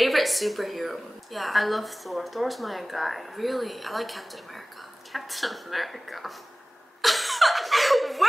Favorite superhero movie? Yeah. I love Thor. Thor's my guy. really, I like Captain America. Captain America. 왜?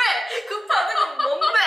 뭔데?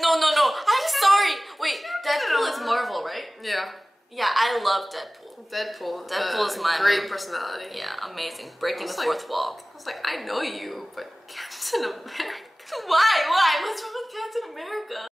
no, no, no. I'm sorry. Wait, Deadpool is Marvel, right? Yeah. Yeah, I love Deadpool. Deadpool. Deadpool's uh, my great personality. Yeah, amazing. Breaking the like- fourth wall. I was like, I know you, but Captain America?